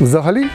Взагалі,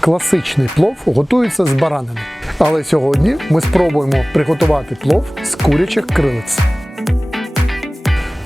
класичний плов готується з баранини. Але сьогодні ми спробуємо приготувати плов з курячих крилиць.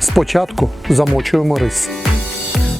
Спочатку замочуємо рис,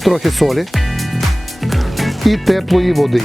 трохи солі і теплої води.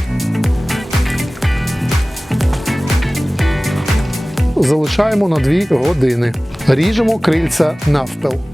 Залишаємо на 2 години. Ріжемо крильця навпіл.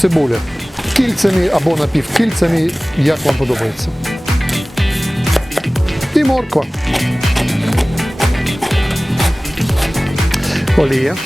Цибуля. Кільцями або напівкільцями, як вам подобається. І морква. Олія.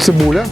Цибуля.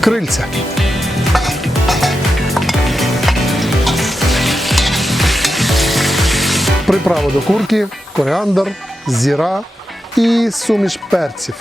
Крильця. Приправа до курки, коріандр, зіра і суміш перців.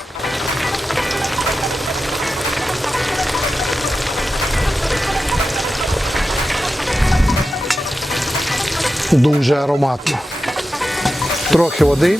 Дуже ароматно. Трохи води.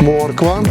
Морква.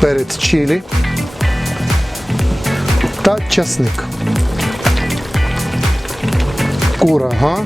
Перець чилі та часник. Курага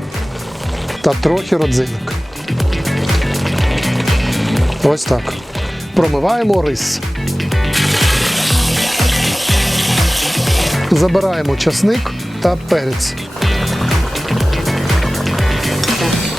та трохи родзинок. Ось так. Промиваємо рис. Забираємо часник та перець.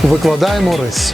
Викладаємо рис.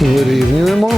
Вирівнюємо.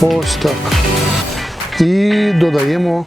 Ось так. І додаємо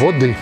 води.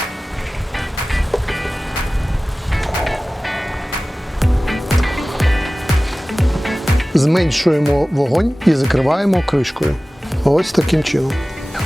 Зменшуємо вогонь і закриваємо кришкою. Ось таким чином.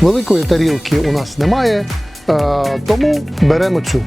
Великої тарілки у нас немає, е, тому беремо цю.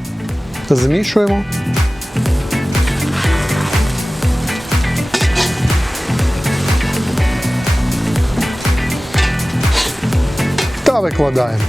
Змішуємо. Та викладаємо.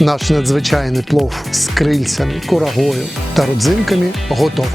Наш надзвичайний плов з крильцями, курагою та родзинками готовий.